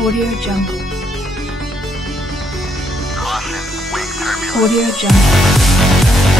Audio Jungle. Caution, wake. Audio Jungle.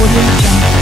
Audio Jungle.